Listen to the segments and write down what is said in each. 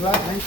ধন্যবাদ।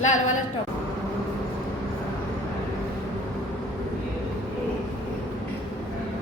लालवाला स्टॉप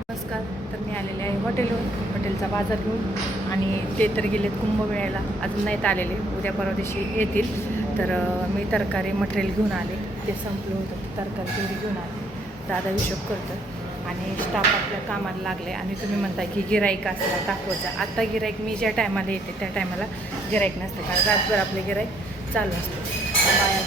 नमस्कार तर मी आलेले आहे हॉटेलवर हॉटेलचा बाजार घेऊन. आणि ते तर गेलेत कुंभमेळ्याला अजून नाहीत आलेले उद्या परवा दिवशी येतील. तर मी तरकारी मटेरियल घेऊन आले. ते संपलं होतं ते तरकारी तेवढी घेऊन आले. दादा हिशोब करतं. आणि स्टाफ आपल्या कामाला लागले. आणि तुम्ही म्हणताय की गिराईक असला दाखवायचा. आत्ता गिराईक मी ज्या टायमाला येते त्या टायमाला गिराईक नसतं. कारण रातभर आपले गिराईक चालू असतं. बाया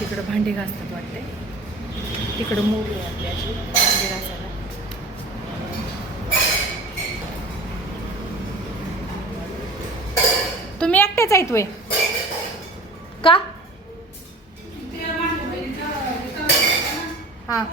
तिकडं भांडी घासतात वाटते तिकडं मूग आहे अशी भांडी घासायला. तुम्ही एकटेच आहेत वे का? हां.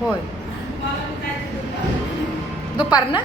होय. दुपार ना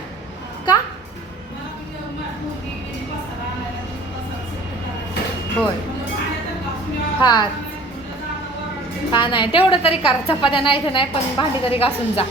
का? होय. हां हा नाही? तेवढं तरी करा. चपात्या नाही तर नाही पण भांडी तरी घासून जा.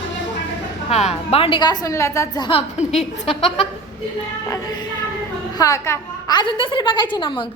हा भांडी घासूनला जात जा आपण हां हा का? अजून दुसरी बघायची ना मग.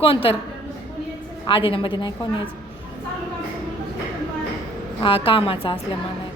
कोण तर? आधी आधीनामध्ये नाही कोण यायचं? हा कामाचा असल्यामुळे नाही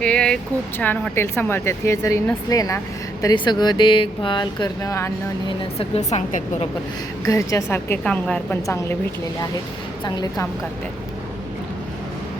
हे खूप छान हॉटेल सांभाळतात. हे जरी नसले ना तरी सगळं देखभाल करणं आणणं नेणं सगळं सांगतात बरोबर. घरच्यासारखे कामगार पण चांगले भेटलेले आहेत चांगले काम करतात.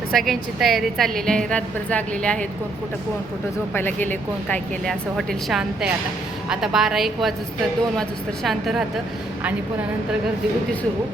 तर सगळ्यांची तयारी चाललेली आहे रातभर जागलेले आहेत कोण कुठं कोण कुठं झोपायला गेले कोण काय केले असं हॉटेल शांत आहे आता. आता बारा एक वाजूस तर दोन वाजूस तर शांत राहतं आणि पुन्हा नंतर गर्दी होती सुरू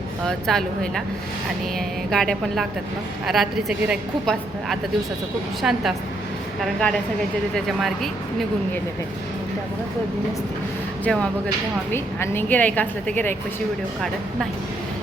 चालू व्हायला आणि गाड्या पण लागतात मग. रात्रीचं गिराईक खूप असतं आता दिवसाचं खूप शांत असतं. कारण गाड्या सगळ्याच्या ते त्याच्या मार्गी निघून गेलेल्या आहेत त्यामुळं गर्दी नसते जेव्हा बघेल तेव्हा मी. आणि गिराईक असलं तर गिराईकपाशी व्हिडिओ काढत नाही.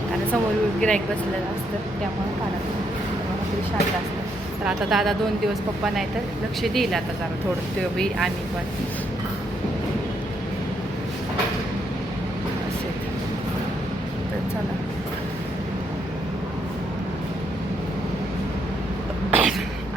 कारण समोर गिराईक बसलेलं असतं त्यामुळं काढत नाही. शांत असतं. तर आता दादा दोन दिवस पप्पा नाही तर लक्ष देईल आता जरा थोडं. ते बी आम्ही पण. असे तर चला.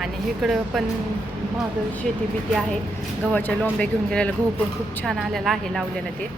आणि इकडं पण मागं शेती भीती आहे. गव्हाच्या लोंब्या घेऊन गेलेला गहू पण खूप छान आलेला आहे लावलेलं ते.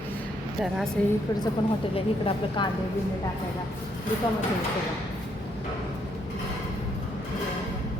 तर असं इकडचं पण हॉटेल आहे इकडं आपलं कांदे बिंदे टाकायला दुकानं ठेवू.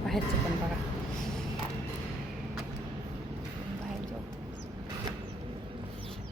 बाहेरचं पण बघा.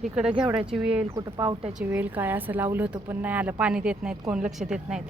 इकडं घेवड्याची वेल कुठं पावट्याची वेल काय असं लावलं होतं पण नाही आलं. पाणी देत नाहीत कोण लक्ष देत नाहीत.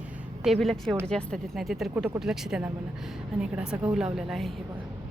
ते बी लक्ष एवढं जास्त देत नाही ते तर कुठं कुठं लक्ष देणार मला आणि इकडं असं गहू लावलेला आहे हे बघा.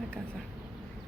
बघा असा.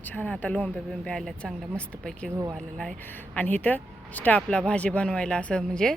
छान आता लोंबे बिंबे आल्या चांगलं मस्तपैकी गहू आलेला आहे. आणि इथं स्टाफला भाजी बनवायला असं म्हणजे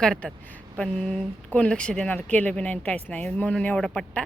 करतात. पण कोण लक्ष देणार? केलं बी नाही आणि काहीच नाही. म्हणून एवढा पट्टा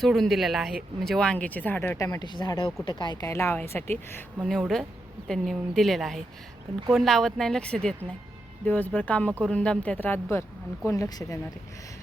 सोडून दिलेला आहे. म्हणजे वांग्याची झाडं टमॅटोची झाडं कुठं काय काय लावायसाठी म्हणून एवढं त्यांनी दिलेलं आहे. पण कोण लावत नाही लक्ष देत नाही. दिवसभर कामं करून दमतात रातभर. आणि कोण लक्ष देणार आहे?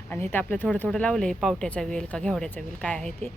आणि इथं आपलं थोडं थोडं लावलं आहे पावट्याचा वेल का घेवड्याचा वेल काय आहे ते.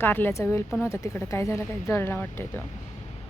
कारल्याचा वेल पण होता तिकडं. काय झालं काय जळला वाटतंय तो.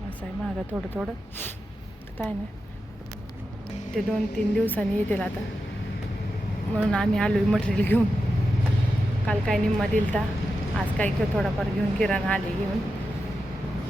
असं आहे मागं थोडं थोडं. तर काय नाही. ते दोन तीन दिवसांनी येतील आता. म्हणून आम्ही आलो आहे मटेरियल घेऊन. काल काय निम्मा दिलता आज काय किंवा थोडाफार घेऊन किराणा आले घेऊन.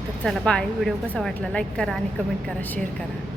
तर चला बाय व्हिडिओ कसा वाटला? लाईक करा आणि कमेंट करा शेअर करा.